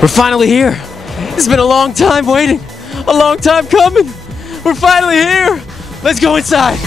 We're finally here. It's been a long time waiting, a long time coming. We're finally here. Let's go inside.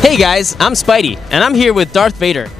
Hey guys, I'm Spidey, and I'm here with Darth Vader.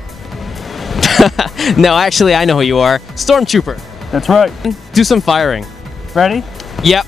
no, actually, I know who you are. Stormtrooper. That's right. Do some firing. Ready? Yep.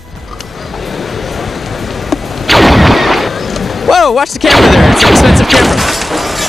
Whoa, watch the camera there. It's an expensive camera.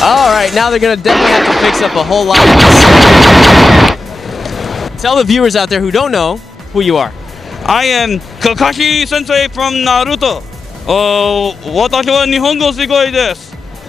All right, now they're going to definitely have to fix up a whole lot of this. Tell the viewers out there who don't know who you are. I am Kakashi Sensei from Naruto. Oh, uh,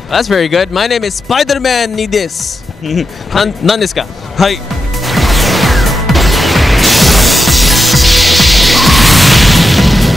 That's very good. My name is Spider-Man Nidis. this. なん、なんですかはい。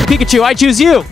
Pikachu, I choose you.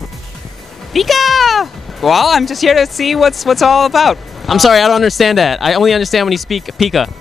Pika! Well, I'm just here to see what's what's all about. I'm sorry, I don't understand that. I only understand when you speak Pika.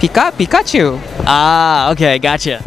Pika, Pikachu. Ah, okay, gotcha.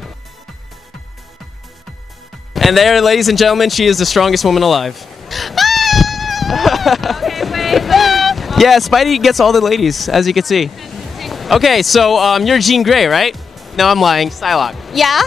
And there, ladies and gentlemen, she is the strongest woman alive. yeah, Spidey gets all the ladies, as you can see. Okay, so um, you're Jean Grey, right? No, I'm lying. Psylocke. Yeah?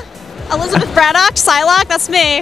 Elizabeth Braddock, Psylocke, that's me.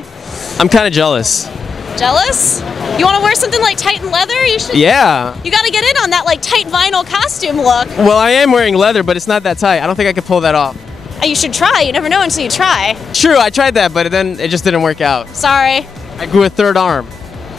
I'm kind of jealous. Jealous? You want to wear something like tight and leather? You should. Yeah. You got to get in on that like tight vinyl costume look. Well, I am wearing leather, but it's not that tight. I don't think I could pull that off. Uh, You should try. You never know until you try. True, I tried that, but then it just didn't work out. Sorry. I grew a third arm.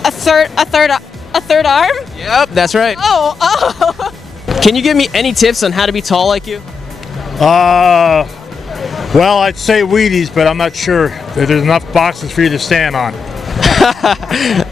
A third, a third, a third arm? Yep, that's right. Oh, oh. Can you give me any tips on how to be tall like you? Uh, well, I'd say Wheaties, but I'm not sure if there's enough boxes for you to stand on.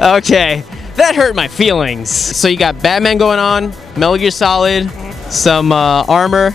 Okay, that hurt my feelings. So you got Batman going on, Metal Gear Solid, some uh, armor.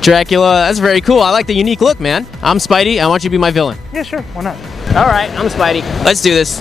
Dracula. That's very cool. I like the unique look, man. I'm Spidey. I want you to be my villain. Yeah, sure. Why not? All right, I'm Spidey. Let's do this.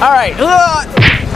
All right. Ugh.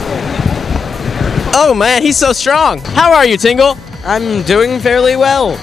Oh man, he's so strong. How are you, Tingle? I'm doing fairly well.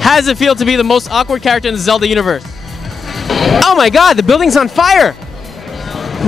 How does it feel to be the most awkward character in the Zelda universe? Oh my god, the building's on fire!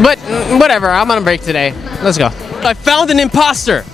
But mm, whatever, I'm on a break today. Let's go. I found an imposter.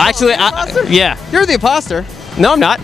Actually, I, yeah. You're the imposter. No, I'm not.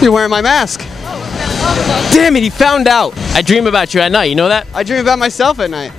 You're wearing my mask. Damn it, he found out. I dream about you at night. You know that? I dream about myself at night.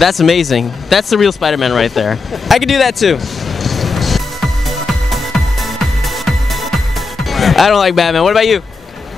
That's amazing. That's the real Spider-Man right there. I can do that too. I don't like Batman. What about you?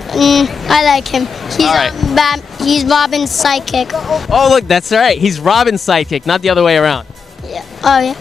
Mm, I like him. He's All right. um, Bat- he's Robin's sidekick. Oh, look, that's right. He's Robin's sidekick, not the other way around. Yeah. Oh yeah.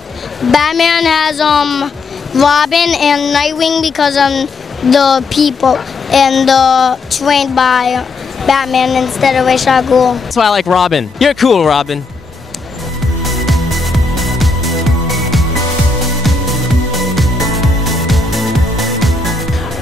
Batman has um Robin and Nightwing because um the people and uh, trained by Batman instead of Ra's al Ghul. That's why I like Robin. You're cool, Robin.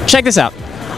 Check this out.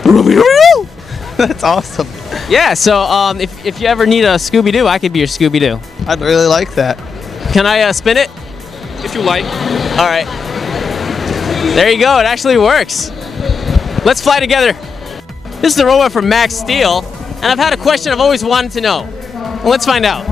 That's awesome. Yeah, so um, if, if you ever need a Scooby Doo, I could be your Scooby Doo. I'd really like that. Can I uh, spin it? If you like. All right. There you go. It actually works. Let's fly together. This is the robot from Max Steel, and I've had a question I've always wanted to know. Let's find out.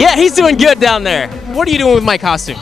Yeah, he's doing good down there. What are you doing with my costume?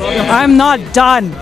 I'm not done.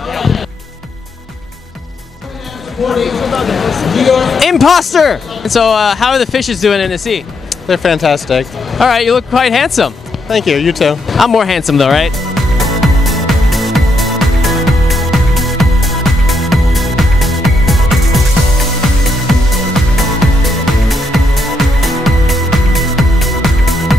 Imposter! And so, uh, how are the fishes doing in the sea? They're fantastic. All right, you look quite handsome. Thank you. You too. I'm more handsome though, right?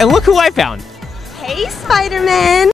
And look who I found. Hey, Spider-Man.